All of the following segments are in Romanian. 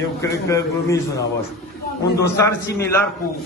eu cred că glumiți dumneavoastră. Un dosar similar cu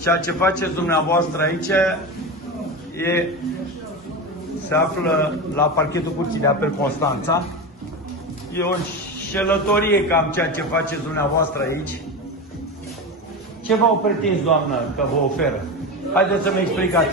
ceea ce faceți dumneavoastră aici e, se află la parchetul Curții de Apel Constanța. E o șelătorie cam ceea ce faceți dumneavoastră aici. Ce v-au pretins, doamnă, că vă oferă? Haideți să-mi explicați.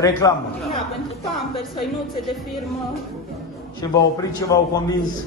Reclamă. Da, pentru pampers, hăinuțe de firmă. Și v-au oprit și v-au convins?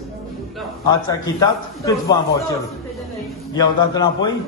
Ați achitat? Câți bani v-au cerut? 200 de lei. I-au dat înapoi?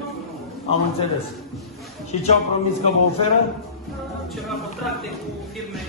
Am înțeles. Și ce au promis că vă oferă? ceva contracte cu firme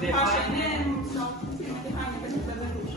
de H&M sau firme de haine pentru bebeluși.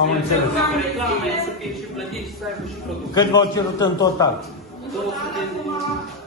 Am înțeles. reclame, să fie și plătit și să aibă și produs. Cât v-au cerut în total? 200 de,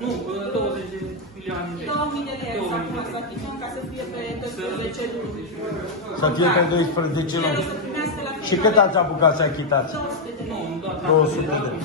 nu, până 20 de milioane de lei. 2000 de lei exact, să achităm ca să fie pe 12 luni. Să fie pe 12 El o luni. să primească la Și cât ați apucat să achitați? 200 de lei. Nu, doar 200 de lei.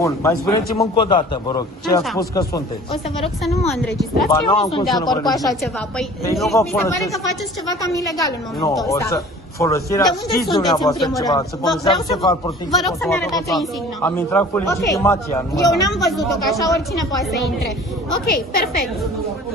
Bun, mai spuneți-mi încă o dată, vă rog, ce ați Așa. spus că sunteți? O să vă rog să nu mă înregistrați, Ba, că nu eu am nu cum sunt de să nu acord vă cu așa înregistrați. ceva. Păi, Păi nu vă mi se pare folosesc. că faceți ceva cam ilegal în Nu, momentul o ăsta. să folosirea De unde știți sunteți în dumneavoastră primul ceva, rând? să Vă foloseam vreau să ceva vă- protecție vă rog să-mi contra arătați o contra- insignă. Am intrat cu Ok. legitimația. nu Eu am- n-am văzut-o, că așa oricine poate să intre. Ok, perfect.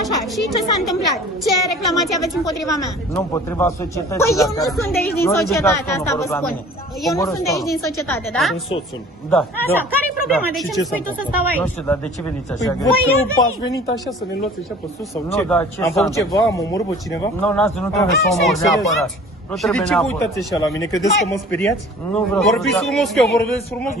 Așa, și ce s-a întâmplat? Ce reclamație aveți împotriva mea? Nu, împotriva societății. Păi eu dacă- nu sunt de aici din Nu ridicați societate, tonul, asta vă rog, la spun. mine. Eu nu Coborâți sunt de aici tonul. din societate, da? Sunt soțul. Da. Așa, da. care e problema? Da. De Și ce ce îmi spui s-a tu să întâmplat? stau Nu aici? știu, dar de ce veniți așa? Păi greu? văd că ați venit așa să ne luați așa pe sus sau Nu, ce? dar ce Am s-a făcut întâmplat? ceva? Am omorât pe cineva? Nu, n-ați, nu trebuie să o Am mor înțeles. neapărat. Nu Și de trebuie ce vă neapărat. uitați așa la mine? Credeți că mă speriați? Nu vreau să Vorbiți vă- frumos, că eu vorbesc frumos, Eu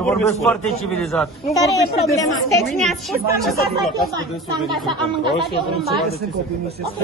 nu vorbesc vorbesc foarte urât. civilizat. Nu Care e vorbiți de problema? sus cu Deci mine. mi-a spus că am Ce s-a încasat întâmplat? eu bani. S-a încasat- Am încasat eu vreun bani?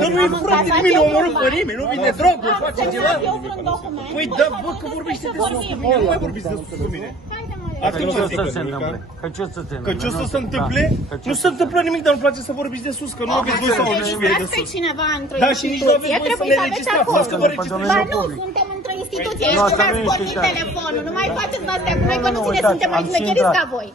Nu nu e Am vorba de încasat nimeni, eu nu omorât vreun pe bani? nimeni, nu vine drog, nu Am face ceva. semnat eu vreun document? Păi Păi da, să bă, nu că despre vorbiți ce de sus vorbim. cu mine, nu mai vorbiți de sus cu mine. Haide, mă, Că Atunci ce mă o să zic se că- întâmple? Că ce o să se Că întâmple? ce o să Nu se întâmple? Da. Că ce Nu o se întâmplă nimic, dar nu place să vorbiți de sus, că nu aveți voi să Dacă auziți de înregistrați pe sus. cineva într-o Da, și nici nu aveți instituție, voie să trebuie ne să aveți registrați. acord. Asta vă Pe registrați. domeniul Ba nu, public. suntem într-o instituție Nu, și asta nu nu ați e pornit instituție. telefonul. Nu mai faceți astea cu noi, că Nu, nu nu, ține, uitați, suntem mai am și șmecheriți intrat. ca voi.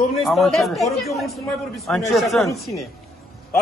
Domnule, Am stați, înțeles. vă rog eu mult să nu mai vorbiți cu În noi ce așa, că sens? nu ține.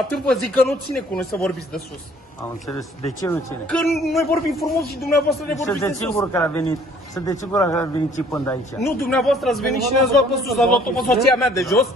Atât vă zic că nu ține cu noi să vorbiți de sus. Am înțeles. De ce nu ține? Că noi vorbim frumos și dumneavoastră ne vorbiți de Sunteți sus. singurul care a venit. Sunteți singurul care a venit țipând aici. Nu, dumneavoastră ați venit și ne-ați luat pe sus, ați luat-o pe soția mea de jos.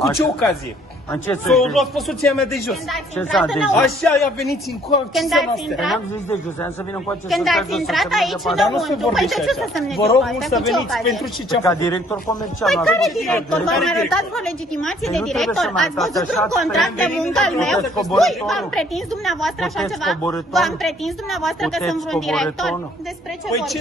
Cu ce ocazie? În ce Să o sunteți? luați pe soția mea de jos. Când ați Ce intrat s-a în întâmplat? Așa, ea veniți în coac, ce Când să ați astea? intrat- Păi n-am zis de jos, am să vină cu acest Când ați intrat aici înăuntru, păi de ce să semneți Vă o rog parte? mult Cu să ce veniți ocazie? pentru ce ce-am Ca făcut. director comercial. Păi nu care aveți- director? V-am Care arătat vreo legitimație Păi de nu trebuie director? să mai Ați văzut arătați vreun așa, contract de păi muncă al puteți meu? coborî Ui, v-am tonul. pretins dumneavoastră așa Puteți ceva? coborî V-am tonul. pretins dumneavoastră că Puteți sunt vreun coborî director? tonul. Despre ce Păi ce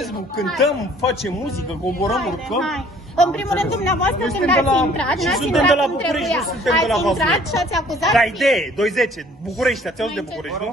vorbim? cântăm, facem muzică, coborăm, Haide, urcăm? Hai. În primul rând, dumneavoastră, Noi când suntem de ați la- intrat, și n-ați suntem intrat de la cum București, trebuia. nu suntem de la Ați Vaslui. intrat și ați acuzat Da, idee, 210, București, ați auzit de București, nu?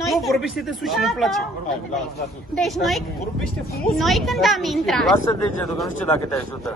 Noi Nu, când- vorbește de sus și nu-mi place. Deci noi, Vorbește frumos. noi când am intrat, Lasă degetul, că nu știu dacă te ajută.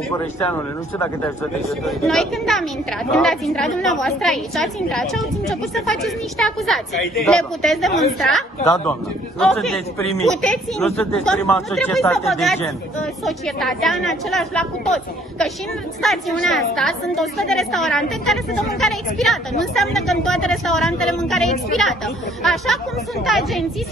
Bucureșteanule, nu știu dacă te ajută degetul. Noi când am intrat, când ați intrat dumneavoastră aici, ați intrat și ați început să faceți niște acuzații. Le puteți demonstra? Da, doamnă. Nu Ok. sunteți primii, Puteți, nu sunteți că prima nu trebuie societate să de băgați, gen. uh, societatea în același lac cu toți. Că și în stațiunea asta sunt 100 de restaurante în care se dă mâncare expirată. Nu înseamnă că în toate restaurantele mâncare e expirată. Așa cum sunt agenții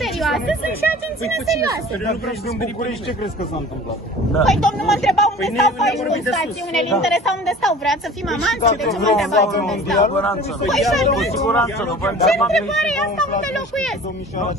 serioase, sunt și agenții neserioase. Nu vrei să în București, ce crezi că s-a întâmplat? Da. Păi domnul mă întreba unde Păi stau ne- pe ne aici vorbim în de sus. stațiune, îl interesa unde stau, vrea să fim amanți, de ce mă Nu, întrebați nu, unde cu stau? siguranță nu. Păi și Cu atunci? siguranță nu. Vă Ce întrebam întrebare e asta unde locuiesc?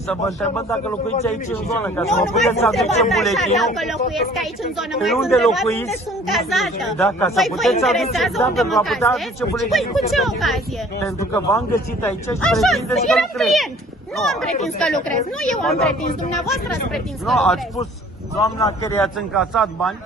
să vă întrebăm dacă locuiți aici în zonă, ca să Nu, vă nu mai puteți aduce întrebați așa buletinul. dacă locuiesc aici în zonă, Păi mai unde întrebați locuiți? unde sunt cazată. Da, ca să Păi vă puteți aduce- interesează da, unde pentru mă a putea cazez? aduce buletinul. Păi cu ce ocazie? Pentru că v-am găsit aici și Așa, pretindeți că eram lucrez. client. Nu am pretins că lucrez. Nu eu am pretins, dumneavoastră ați pretins că Nu, ați lucrez. spus doamna care i-ați încasat bani,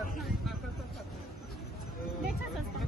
De ce să spun?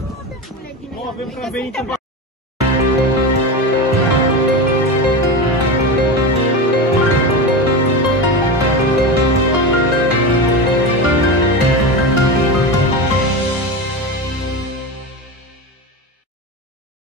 Nu avem buletine. Nu avem că am Că venit suntem în